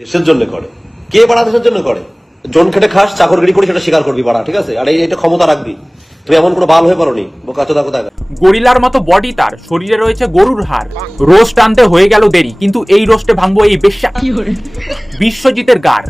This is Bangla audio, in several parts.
দেশের জন্য করে। কে বাড়া দেশের জন্য করে? জন খেটে খাস চাকরগিরি করে সেটা স্বীকার করবি বাড়া ঠিক আছে? আর এই এটা ক্ষমতা রাখবি। তুমি এমন কোনো বাল হয়ে পারোনি বোকা চোদা কোথায় গরিলার মতো বডি তার শরীরে রয়েছে গরুর হাড়। রোস্ট আনতে হয়ে গেল দেরি কিন্তু এই রোস্টে ভাঙবো এই বেশ্যা। বিশ্বজিতের গার।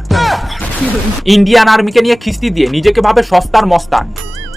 ইন্ডিয়ান আর্মিকে নিয়ে খিস্তি দিয়ে নিজেকে ভাবে সস্তার মস্তান।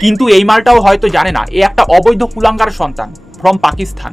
কিন্তু এই মালটাও হয়তো জানে না এ একটা অবৈধ কুলাঙ্গার সন্তান ফ্রম পাকিস্তান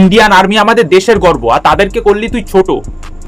ইন্ডিয়ান আর্মি আমাদের দেশের গর্ব আর তাদেরকে করলি তুই ছোট।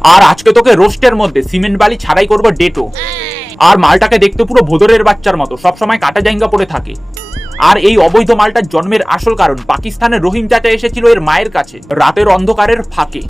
আর আজকে তোকে রোস্টের মধ্যে সিমেন্ট বালি ছাড়াই করব ডেটো। আর মালটাকে দেখতে পুরো ভোদরের বাচ্চার মতো, সবসময় কাটা জাইঙ্গা পড়ে থাকে। আর এই অবৈধ মালটার জন্মের আসল কারণ, পাকিস্তানের রহিম চাচা এসেছিল এর মায়ের কাছে, রাতের অন্ধকারের ফাঁকে।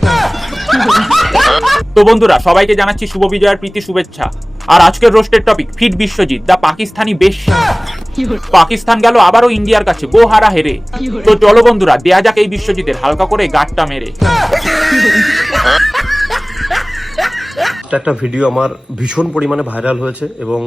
তো বন্ধুরা, সবাইকে জানাচ্ছি শুভ বিজয়ের প্রীতি, শুভেচ্ছা। আর আজকের রোস্টের টপিক ফিট বিশ্বজিৎ, দা পাকিস্তানি বেশ। পাকিস্তান গেল আবারও ইন্ডিয়ার কাছে গো হারা হেরে। তো চলো বন্ধুরা, দেয়া যাক এই বিশ্বজিতের হালকা করে গাঁটটা মেরে। একটা একটা ভিডিও আমার ভীষণ পরিমাণে ভাইরাল হয়েছে এবং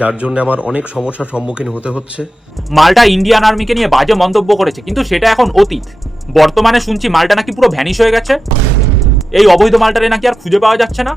যার জন্য আমার অনেক সমস্যার সম্মুখীন হতে হচ্ছে। মালটা ইন্ডিয়ান আর্মিকে নিয়ে বাজে মন্তব্য করেছে, কিন্তু সেটা এখন অতীত। বর্তমানে শুনছি মালটা নাকি পুরো ভ্যানিশ হয়ে গেছে। এই অবৈধ মালটারে নাকি আর খুঁজে পাওয়া যাচ্ছে না।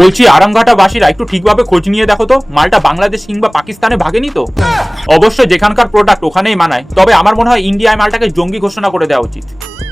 বলছি আরামঘাটা বাসীরা একটু ঠিকভাবে খোঁজ নিয়ে দেখো তো, মালটা বাংলাদেশ কিংবা পাকিস্তানে ভাগেনি তো? অবশ্য যেখানকার প্রোডাক্ট ওখানেই মানায়, তবে আমার মনে হয় ইন্ডিয়ায় মালটাকে জঙ্গি ঘোষণা করে দেওয়া উচিত।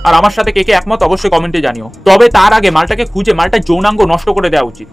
আর আমার সাথে কে কে একমত অবশ্যই কমেন্টে জানিও। তবে তার আগে মালটাকে খুঁজে মালটা যৌনাঙ্গ নষ্ট করে দেওয়া উচিত।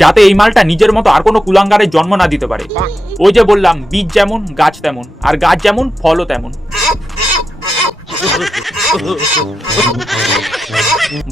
যাতে এই মালটা নিজের মতো আর কোনো কুলাঙ্গারের জন্ম না দিতে পারে। ওই যে বললাম, বীজ যেমন, গাছ তেমন, আর গাছ যেমন, ফলও তেমন।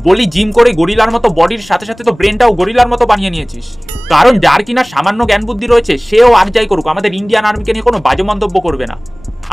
বলি জিম করে গরিলার মতো বডির সাথে সাথে তো ব্রেনটাও গরিলার মতো বানিয়ে নিয়েছিস। কারণ যার কিনা সামান্য জ্ঞান বুদ্ধি রয়েছে সেও আর যাই করুক আমাদের ইন্ডিয়ান আর্মিকে নিয়ে কোনো বাজে মন্তব্য করবে না।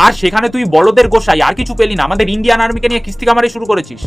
আর সেখানে তুই বড়দের গোসাই আর কিছু পেলি না আমাদের ইন্ডিয়ান আর্মিকে নিয়ে কিস্তি কামারি শুরু করেছিস।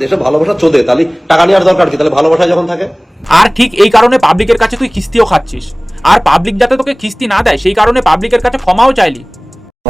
দেশে ভালোবাসা চোদে তাহলে টাকা নেওয়ার দরকার কি? তাহলে ভালোবাসা যখন থাকে? আর ঠিক এই কারণে পাবলিকের কাছে তুই কিস্তিও খাচ্ছিস। আর পাবলিক যাতে তোকে কিস্তি না দেয় সেই কারণে পাবলিকের কাছে ক্ষমাও চাইলি।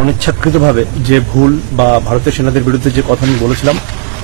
অনিচ্ছাকৃতভাবে যে ভুল বা ভারতীয় সেনাদের বিরুদ্ধে যে কথা আমি বলেছিলাম,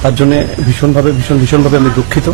তার জন্য ভীষণভাবে, ভীষণ, ভীষণভাবে আমি দুঃখিত।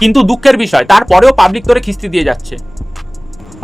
কিন্তু দুঃখের বিষয়, তারপরেও পাবলিক তোরে খিস্তি দিয়ে যাচ্ছে।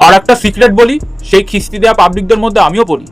আর একটা সিক্রেট বলি, সেই খিস্তি দেওয়া পাবলিকদের মধ্যে আমিও পড়ি।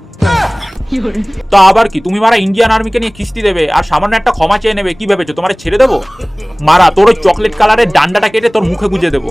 তা আবার কি, তুমি মারা ইন্ডিয়ান আর্মিকে নিয়ে কিস্তি দেবে, আর সামান্য একটা ক্ষমা চেয়ে নেবে, কি ভেবেছো, তোমার ছেড়ে দেবো? মারা, তোর ওই চকলেট কালারের ডান্ডাটা কেটে তোর মুখে গুঁজে দেবো।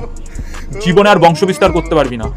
জীবনে আর বংশ বিস্তার করতে পারবি না।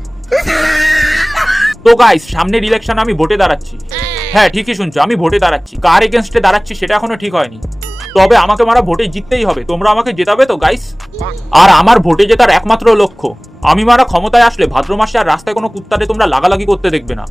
তো গাইস সামনের ইলেকশন আমি ভোটে দাঁড়াচ্ছি। হ্যাঁ ঠিকই শুনছো আমি ভোটে দাঁড়াচ্ছি। কার এগেনস্টে দাঁড়াচ্ছি সেটা এখনও ঠিক হয়নি। তবে আমাকে মারা ভোটে জিততেই হবে তোমরা আমাকে জেতাবে তো গাইস আর আমার ভোটে জেতার একমাত্র লক্ষ্য আমি মারা ক্ষমতায় আসলে ভাদ্র মাসে আর রাস্তায় কোনো কুত্তারে তোমরা লাগালাগি করতে দেখবে না।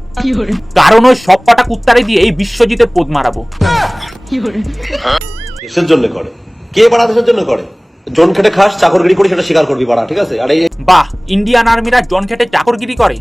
কারণ ওই সব কটা কুত্তারে দিয়ে এই বিশ্বজিতের পোদ মারাবো। দেশের জন্য করে। কে বাড়া দেশের জন্য করে? জন খেটে খাস চাকরগিরি করে সেটা স্বীকার করবি বাড়া ঠিক আছে? আর এই বাহ ইন্ডিয়ান আর্মিরা জন খেটে চাকরগিরি করে।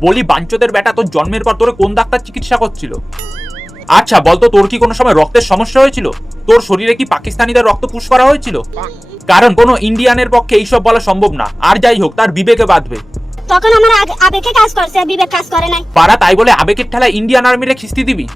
বলি বাঞ্চদের বেটা তোর জন্মের পর তোরে কোন ডাক্তার চিকিৎসা করছিল? আচ্ছা বলতো তোর কি কোনো সময় রক্তের সমস্যা হয়েছিল? তোর শরীরে কি পাকিস্তানিদের রক্ত পুশ করা হয়েছিল? কারণ কোনো ইন্ডিয়ানের পক্ষে এইসব বলা সম্ভব না। আর যাই হোক তার বিবেকে বাঁধবে। তখন আমার আবেগে কাজ করছে বিবেক কাজ করে নাই। পারা তাই বলে আবেগের ঠেলা ইন্ডিয়ান আর্মিরে খিস্তি দিবি?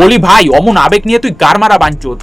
বলি ভাই অমন আবেগ নিয়ে তুই গার মারা বাঞ্চোদ।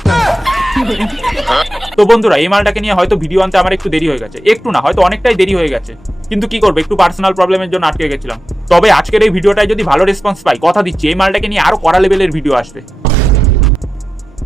তো বন্ধুরা এই মালটাকে নিয়ে হয়তো ভিডিও আনতে আমার একটু দেরি হয়ে গেছে। একটু না হয়তো অনেকটাই দেরি হয়ে গেছে। কিন্তু কি করবে? একটু পার্সোনাল প্রবলেমের জন্য আটকে গেছিলাম। তবে আজকের এই ভিডিওটায় যদি ভালো রেসপন্স পাই, কথা দিচ্ছি, এই মালটাকে নিয়ে আরও কড়া লেভেলের ভিডিও আসবে।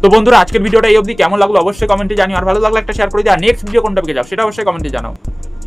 তো বন্ধুরা, আজকের ভিডিওটা এই অবধি। কেমন লাগল অবশ্যই কমেন্টে জানিও। আর ভালো লাগলে একটা শেয়ার করে দিও। আর নেক্সট ভিডিও কোনটা পেয়ে যাও সেটা অবশ্যই কমেন্টে জানাও।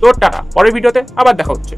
তো টাটা, পরের ভিডিওতে আবার দেখা হচ্ছে।